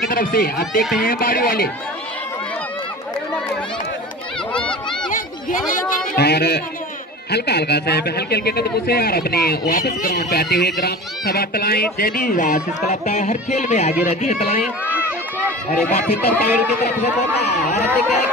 की तरफ़ से। आप देखते हैं बाड़ी वाले। और हल्का हल्का सा हल्के हल्के कदमों से और अपने वापस ग्राउंड पे आते हुए ग्राम सभा तलाएँ। जैदी राज इसका लगता हर खेल में आगे रहती है तलाएँ। और एक बार फिर पैर की तरफ़ से मौका और देखते हैं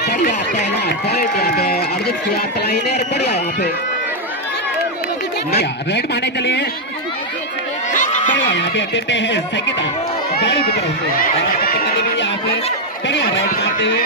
बढ़िया पहला पॉइंट यहाँ पे अर्जुन किया तलाई ने और बढ़िया यहाँ पे। रेड चले हैं बढ़िया यहाँ पे देते हैं सकिता गाड़ी की तरफ़ से। यहाँ पे बढ़िया, रेड मारते हुए।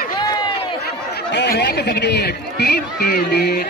और वापस अपनी टीम के लिए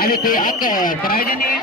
अभी कोई अंक नहीं।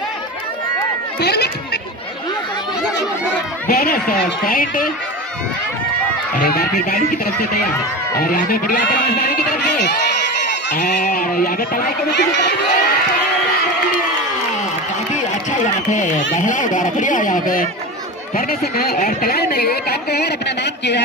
बोनस पॉइंट एक बार फिर गाड़ी की तरफ़ से तैयार और यहाँ पे बढ़िया गाड़ी की तरफ़ से। और यहाँ पे तलाई के अच्छा यहाँ द्वारा बढ़िया यहाँ पे करने से और तलाई ने एक अंक और अपना नाम किया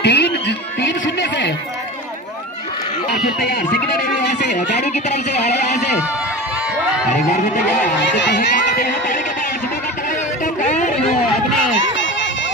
तीन तीन शून्य से और फिर तैयार ने भी वहाँ से गाड़ी की तरफ़ से रहा यहाँ से एक बार फिर तैयार के अपने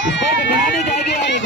इसको तो बनाने जाएगी और एक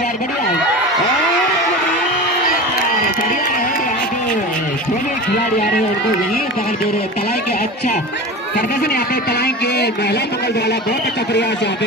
खिलाड़ी आ रहे हैं उनको यही साथ दे रहे हैं तलाई के अच्छा प्रदर्शन यहाँ पे तलाई के महिला मंगल वाला बहुत अच्छा प्रयास यहाँ पे।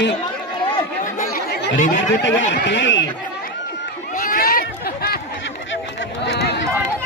तैयार, तलाई।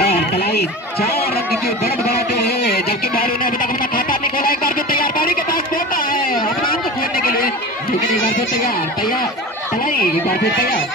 और तलाई। चार रंग की बढ़त बढ़ाते हुए जबकि बारी ने अभी तक अपना खाता नहीं खोला एक बार फिर तैयार। बारी के पास मौका है अपना अंक खोलने के लिए। लेकिन एक बार फिर तैयार तैयार। तलाई, एक बार फिर तैयार।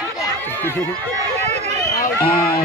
और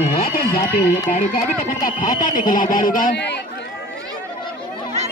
वापस जाते हुए बारू का, अभी तक उनका खाता नहीं खुला बारू का।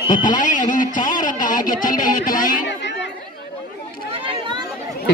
तो अभी चार अंक आगे चल रही है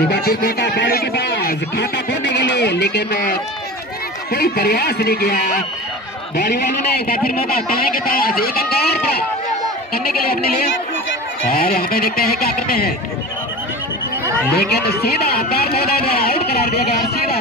बार फिर मौका बारू के पास, खाता खोलने के लिए, लेकिन कोई प्रयास नहीं किया। बाड़ी वालों ने एक फिर मौका, तलाई के पास, एक अंक और करने के लिए अपने लिए। और यहाँ पे देखते हैं क्या करते हैं। लेकिन सीधा द्वारा आउट करार दिया गया, सीधा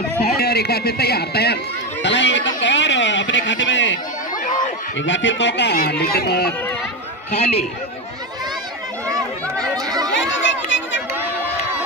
एक बार फिर तैयार तैयार। तलाई एक अंक और अपने खाते में। एक बार फिर मौका, लेकिन खाली।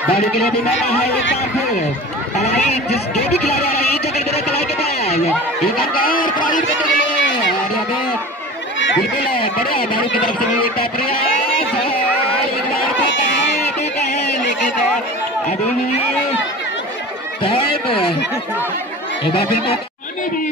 बाड़ी के लिए भी मौका है एक बार फिर। तलाई जिस जो भी खिलाड़ी आ रहा है जगह दे तलाई के पास। एक अंक और प्राइज करने के लिए। और यहाँ पे बिल्कुल बढ़िया बाड़ी की तरफ़ से भी एक प्रयास और एक बार मौका है मौका है लेकिन अभी भी टाइम एक बार फिर भी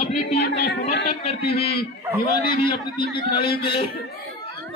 अपनी टीम का समर्थन करती हुई दीवानी भी अपनी टीम के खिलाड़ियों के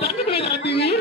ताकत में जाती हुई।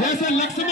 जैसे लक्ष्य